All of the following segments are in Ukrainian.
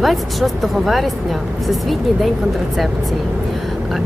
26 вересня Всесвітній день контрацепції.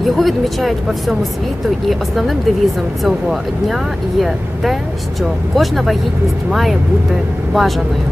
Його відмічають по всьому світу, і основним девізом цього дня є те, що кожна вагітність має бути бажаною.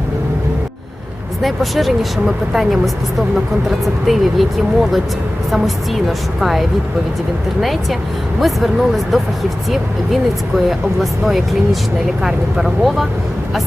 З найпоширенішими питаннями стосовно контрацептивів, які молодь самостійно шукає відповіді в інтернеті, ми звернулись до фахівців Вінницької обласної клінічної лікарні Пирогова,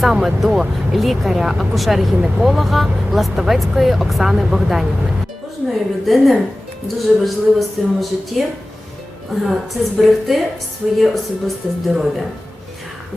саме до лікаря-акушер-гінеколога Ластовецької Оксани Богданівни. Кожної людини дуже важливо в своєму житті е, це зберегти своє особисте здоров'я.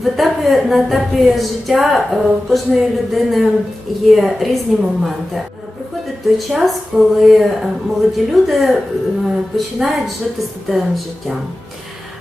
В етапі, на етапі життя е, у кожної людини є різні моменти. Е, Приходить той час, коли е, молоді люди е, починають жити статевим життям.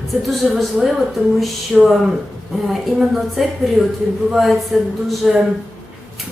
Це дуже важливо, тому що е, іменно в цей період відбувається дуже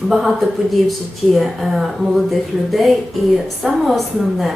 багато подій в житті е, молодих людей, і саме основне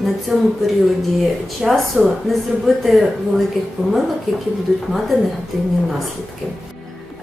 на цьому періоді часу не зробити великих помилок, які будуть мати негативні наслідки.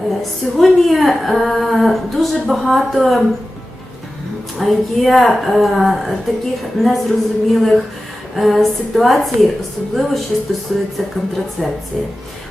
Е, Сьогодні дуже багато є таких незрозумілих е, ситуацій, особливо що стосується контрацепції.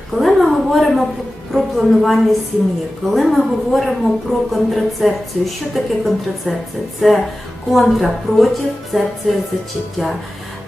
Коли ми говоримо про планування сім'ї, коли ми говоримо про контрацепцію, що таке контрацепція? Це контра проти цепція зачаття,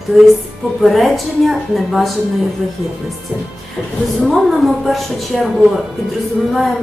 тобто попередження небажаної вагітності. Безумовно, ми в першу чергу підрозуміємо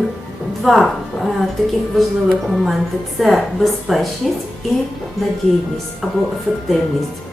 два е, таких важливих моменти: це безпечність і надійність або ефективність.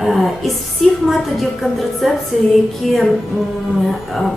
Е, Із всіх методів контрацепції, які е,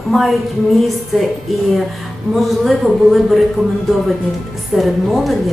мають місце і, можливо, були б рекомендовані серед молоді,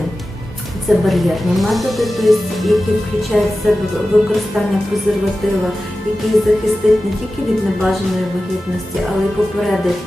це бар'єрні методи, тобто, які включають в себе використання презерватива, який захистить не тільки від небажаної вагітності, але й попередить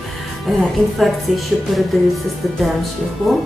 е, інфекції, що передаються статевим шляхом.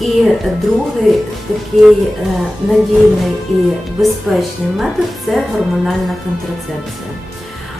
І другий такий е, надійний і безпечний метод це гормональна контрацепція.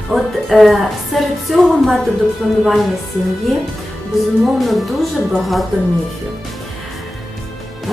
От е, серед цього методу планування сім'ї безумовно дуже багато міфів.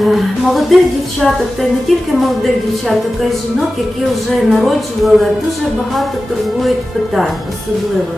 Е, Молодих дівчаток, та й не тільки молодих дівчаток, а й жінок, які вже народжували, дуже багато турбують питань, особливо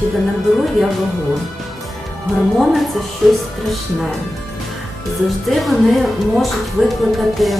чи не наберу я вагу. Гормони це щось страшне. Завжди вони можуть викликати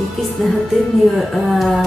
якісь негативні е,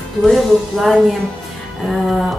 впливи в плані е,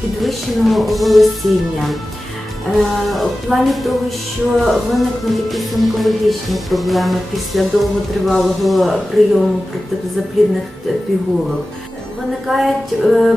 підвищеного волосіння. Е, В плані того, що виникнуть якісь онкологічні проблеми після довготривалого прийому протизаплідних пігулок. Виникають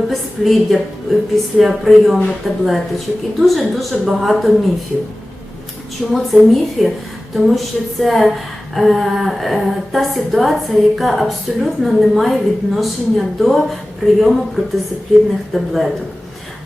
безпліддя після прийому таблеточок і дуже-дуже багато міфів. Чому це міфи? Тому що це е, е, та ситуація, яка абсолютно не має відношення до прийому протизаплідних таблеток.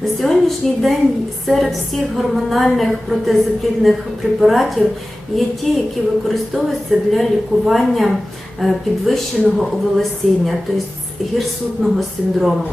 На сьогоднішній день серед всіх гормональних протизаплідних препаратів є ті, які використовуються для лікування е, підвищеного оволосіння, тобто гірсутного синдрому.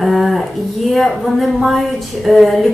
Е, вони мають е,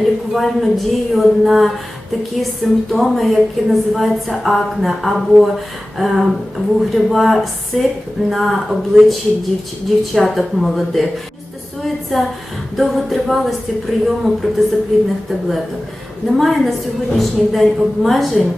лікувальну дію на такі симптоми, які називаються акне або е, вугрєва сип на обличчі дівч- дівчаток молодих. Стосується довготривалості прийому протизаплідних таблеток, немає на сьогоднішній день обмежень.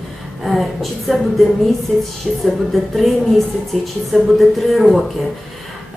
е, Чи це буде місяць, чи це буде три місяці, чи це буде три роки.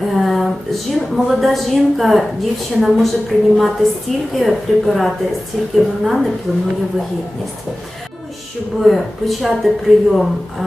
Е, Жін, молода жінка, дівчина може приймати стільки препарати, стільки вона не планує вагітність. Щоб почати прийом е,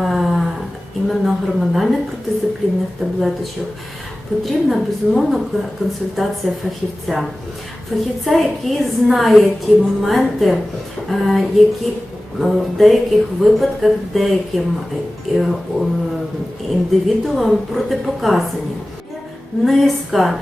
іменно гормональних протизаплідних таблеточок, потрібна безумовно консультація фахівця. Фахівця, який знає ті моменти, е, які в деяких випадках деяким о, індивідуумам протипоказані низка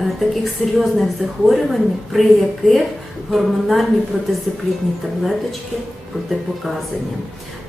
е, таких серйозних захворювань, при яких гормональні протизаплідні таблеточки протипоказані.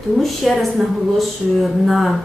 Тому ще раз наголошую на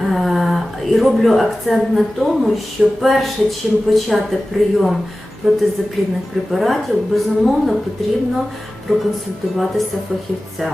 е, і роблю акцент на тому, що перше, чим почати прийом протизаплідних препаратів, безумовно потрібно проконсультуватися фахівця.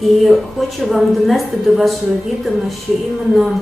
І хочу вам донести до вашого відома, що іменно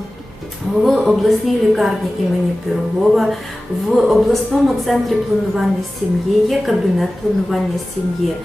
в обласній лікарні імені Пірогова, в обласному центрі планування сім'ї є кабінет планування сім'ї,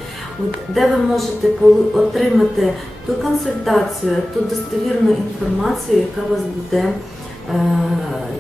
де ви можете отримати ту консультацію, ту достовірну інформацію, яка вас буде е,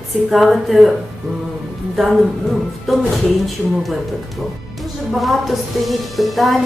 цікавити в даному, ну, в тому чи іншому випадку. Дуже багато стоїть питань,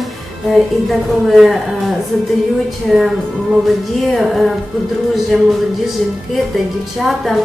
і деколи е, задають е, молоді е, подружжя, молоді жінки та дівчата.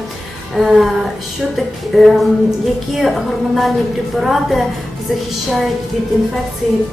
е, Що так, е, які гормональні препарати захищають від інфекції,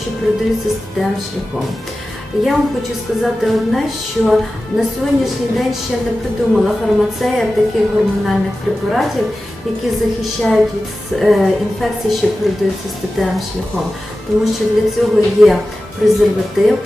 що передаються статевим шляхом? Я вам хочу сказати одне, що на сьогоднішній день ще не придумала фармацея таких гормональних препаратів, які захищають від е, інфекцій, що передаються статевим шляхом. Тому що для цього є презерватив,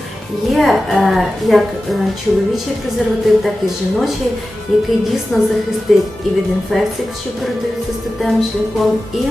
є е, як е, чоловічий презерватив, так і жіночий, який дійсно захистить і від інфекцій, що передаються статевим шляхом, і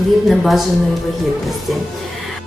від небажаної вагітності.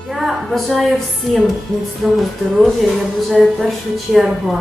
Я бажаю всім міцного здоров'я. Я бажаю в першу чергу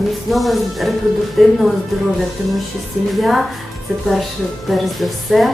міцного репродуктивного здоров'я, тому що сім'я це перше, перш за все.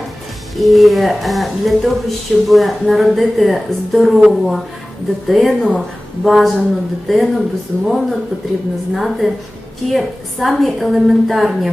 І е, для того, щоб народити здорову дитину, бажану дитину, безумовно, потрібно знати ті самі елементарні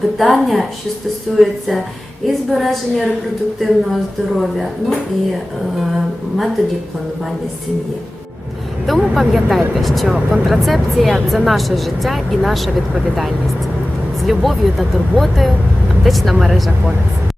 питання, що стосуються і збереження репродуктивного здоров'я, ну і е, методів планування сім'ї. Тому пам'ятайте, що контрацепція це наше життя і наша відповідальність. З любов'ю та турботою аптечна мережа Конекс.